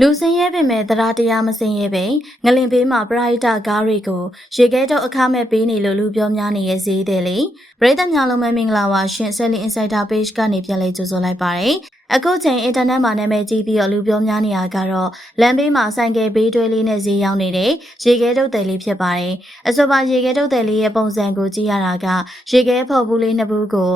လူစင်းရဲပင်မဲ့တရားတရားမစင်ရဲပင်ငလင်ဘေးမှာပရိုက်တာကားတွေကိုရေခဲတော့အခမဲ့ပေးနေလို့လူပြောများနေရဲ့ဈေးတယ်လေပရိသတ်များလုံးပဲမင်္ဂလာပါရှင်ဆယ်လီ Insider Page ကနေပြန်လဲကြိုဆိုလိုက်ပါတယ် အခုချိန်အင်တာနက်မှာနာမည်ကြီးပြီးတော့လူပြောများနေတာကတော့လမ်းဘေးမှာဆိုင်ကယ်ဘေးတွဲလေးနဲ့ဈေးရောက်နေတဲ့ရေခဲတုတ်တယ်လေးဖြစ်ပါတယ်အဆိုပါရေခဲတုတ်တယ်လေးရဲ့ပုံစံကိုကြည့်ရတာကရေခဲဖော်ဘူးလေးနှစ်ဘူးကို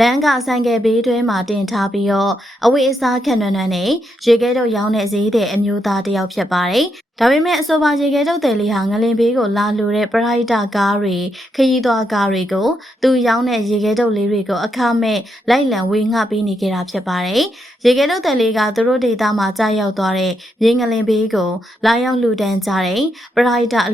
လမ်းကဆိုင်ကယ်ဘေးတွဲမှာတင်ထားပြီးတော့အဝိအစားခံနွမ်းနွမ်းနဲ့ရေခဲတုတ်ရောင်းတဲ့ဈေးတဲ့အမျိုးသားတစ်ယောက်ဖြစ်ပါတယ်။ ဒါပေမဲ့အဆိုပါရေခဲတုတ်တယ်လေးဟာငလင်ဘေးကိုလာလိုတဲ့ပရိုက်တာကားတွေခရီးသွားကားတွေကိုသူရောင်းတဲ့ရေခဲတုတ်လေးတွေကိုအခမဲ့လိုက်လံဝေငှပေးနေကြတာဖြစ်ပါတယ်။ရေခဲတုတ်တယ်လေးကသူတို့ဒေသမှာကြာရောက်သွားတဲ့ရေငလင်ဘေးကိုလာရောက်လှူဒန်းကြတဲ့ပရိုက်တာအ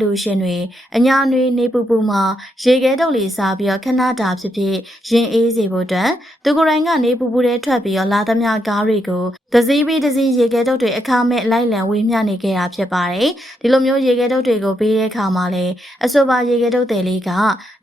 လူရှင်တွေအညာနွေနေပူပူမှာရေခဲတုတ်လေးစားပြီးတော့ခဏတာဖြစ်ဖြစ်ရင်အေးစေဖို့အတွက်သူကိုယ်တိုင်ကနေပူပူတဲ့ထွက်ပြီးတော့လာသမျှကားတွေကိုဒစည်းပြီးဒစည်းရေခဲတုတ်တွေအခမဲ့လိုက်လံဝေမျှနေခဲ့တာဖြစ်ပါတယ်။ဒီလိုမျိုးရေခဲတုတ်တွေကိုပေးတဲ့အခါမှာလည်းအဆိုပါရေခဲတုတ်တွေလေးက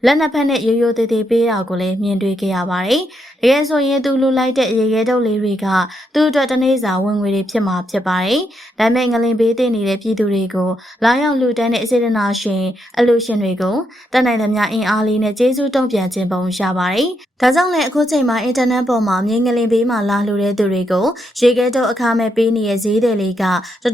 လက်နှစ်ဖက်နဲ့ရိုးရိုးသေးသေးပေးတာကိုလည်းမြင်တွေ့ခဲ့ရပါတယ်။တကယ်ဆိုရင်သူလူလိုက်တဲ့ရေခဲတုတ်လေးတွေကသူ့အတွက်တနေ့စာဝင်ငွေတွေဖြစ်မှာဖြစ်ပါတယ်။ဒါပေမဲ့ငလင်ပေးတင်နေတဲ့ပြည်သူတွေကိုလာရောက်လူတန်းတဲ့စေတနာရှင်အလူရှင်တွေကိုတတ်နိုင်သမျှအင်အားလေးနဲ့ကျေးဇူးတုံ့ပြန်ခြင်းပုံရပါတယ်။ဒါကြောင့်လည်းအခုချိန်မှာအင်တာနက်ပေါ်မှာမြင်းငလင်ပေးမှာလာလူတဲ့သူတွေကိုရေခဲတုတ်အခမဲ့ပေးနေတဲ့ဈေးတယ်လေးကတော်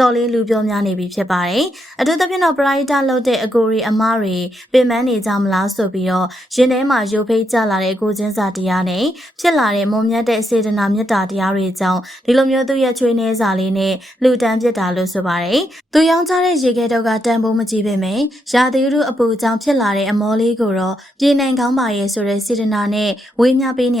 တော်လေးလူပြောများနေပြီဖြစ်ပါတယ်။အထူးသဖြင့်တော့ပရိုက်တာလုပ်တဲ့အကိုရီအမတွေပင်ပန်းနေကြမလားဆိုပြီးတော့ရင်ထဲမှာရုပ်ဖိတ်ကျလာတဲ့ကိုချင်းစာတရားနဲ့ဖြစ်လာတဲ့မုံမြတ်တဲ့စေတနာမေတ္တာတရားတွေကြောင့်ဒီလိုမျိုးသူ့ရဲ့ချွေးနှဲစာလေးနဲ့လူတန်းပြစ်တာလို့ဆိုပါတယ်။သူရောင်းချတဲ့ရေခဲတုတ်ကတန်ဖိုးမကြီးပေမဲ့ရာသီဥတုအပူကြောင့်ဖြစ်လာတဲ့အမောလေးကိုတော့ပြည်နိုင်ကောင်းပါရဲ့ဆိုတဲ့စေတနာနဲ့ဝေးမြပေးနေ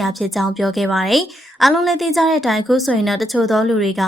ရဖြစ်ကြောင်းပြောခဲ့ပါတယ်။အားလုံးလည်းသိကြတဲ့အတိုင်းအခုဆိုရင်တော့တချို့သောလူတွေက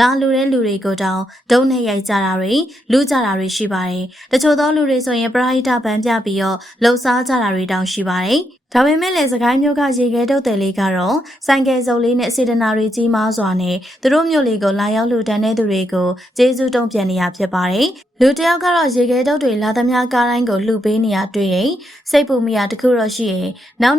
လာလူတဲ့လူတွေကိုတောင်ဒုံနဲ့ရိုက်ကြတာတွေလူကြတာတွေရှိပါတယ်။တချို့သောလူတွေဆိုရင်ပရာဟိတဗန်းပြပြီးတော့လှုပ်ရှားကြတာတွေတောင်ရှိပါတယ်။ ဒါပေမဲ့လည်းစကိုင်းမျိုးကရေခဲတုတ်တယ်လေးကတော့ဆိုင်ကယ်စုံလေးနဲ့စေတနာတွေကြီးမားစွာနဲ့သူတို့မျိုးလေးကိုလာရောက်လူတန်းတဲ့သူတွေကိုကျေးဇူးတုံ့ပြန်နေရဖြစ်ပါတယ်။လူတယောက်ကတော့ရေခဲတုတ်တွေလာသမျှကားတိုင်းကိုလှူပေးနေရတွေ့တယ်။စိတ်ပူမိရတခုတော့ရှိရင်နောက်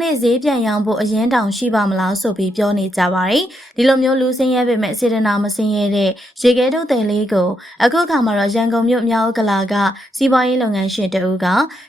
နေ့ဈေးပြန်ရောင်းဖို့အရင်တောင်ရှိပါမလားဆိုပြီးပြောနေကြပါတယ်။ဒီလိုမျိုးလူစင်းရဲပေမဲ့စေတနာမစင်းရဲတဲ့ရေခဲတုတ်တယ်လေးကိုအခုခါမှာတော့ရန်ကုန်မြို့မြောက်ဥက္ကလာကစီးပွားရေးလုပ်ငန်းရှင်တဦးက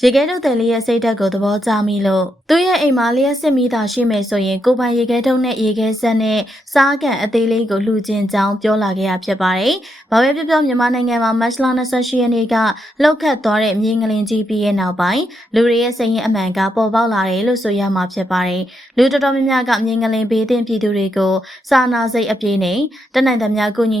ရေခဲတုတ်တယ်လေးရဲ့စိတ်ဓာတ်ကိုသဘောကျမိလို့သူ့ရဲ့အိမ်မှာလျှက်စစ်မိတာရှိမယ်ဆိုရင်ကိုပိုင်ရေခဲတုတ်နဲ့ရေခဲဆက်နဲ့စားကန်အသေးလေးကိုလှူခြင်းကြောင်းပြောလာခဲ့ရဖြစ်ပါတယ်။ဘာပဲပြောပြောမြန်မာနိုင်ငံမှာမတ်လ28ရက်နေ့ကလှုပ်ခတ်သွားတဲ့မြေငလင်ကြီးပြီးရဲ့နောက်ပိုင်းလူတွေရဲ့စိတ်ရင်းအမှန်ကပေါ်ပေါက်လာတယ်လို့ဆိုရမှာဖြစ်ပါတယ်။လူတော်တော်များများကမြေငလင်ဘေးတင်ပြည်သူတွေကိုစာနာစိတ်အပြည့်နဲ့တနိုင်သမျှကိုညီ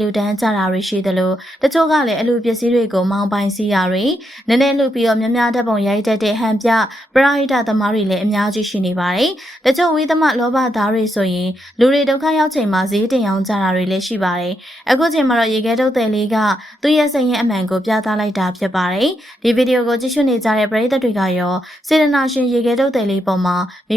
လူတန်းကြတာတွေရှိသလိုတချို့ကလည်းအလူပစ္စည်းတွေကိုမောင်းပိုင်စီရတွေနည်းနည်းလှုပ်ပြီးတော့များများတပ်ပုံရိုက်တတ်တဲ့ဟန်ပြပရာဟိတသမားတွေလည်းအများကြီးရှိနေပါတယ်။တချို့ဝိသမလောဘသားတွေဆိုရင်လူတွေဒုက္ခရောက်ချိန်မှာဈေးတင်အောင်ကြတာတွေလည်းရှိပါတယ်။အခုချိန်မှာတော့ရေခဲတုတ်တယ်လေးကသူ့ရဲ့စိတ်ရင်းအမှန်ကိုပြသလိုက်တာဖြစ်ပါတယ်။ဒီဗီဒီယိုကိုကြည့်ရှုနေကြတဲ့ပရိသတ်တွေကရောစေတနာရှင်ရေခဲတုတ်တယ်လေးပေါ်မှာမိ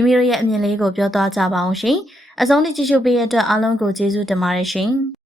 မိတို့ရဲ့အမြင်လေးကိုပြောသွားကြပါအောင်ရှင်။အဆုံးထိကြည့်ရှုပေးရတဲ့အတွက်အားလုံးကိုကျေးဇူးတင်ပါတယ်ရှင်။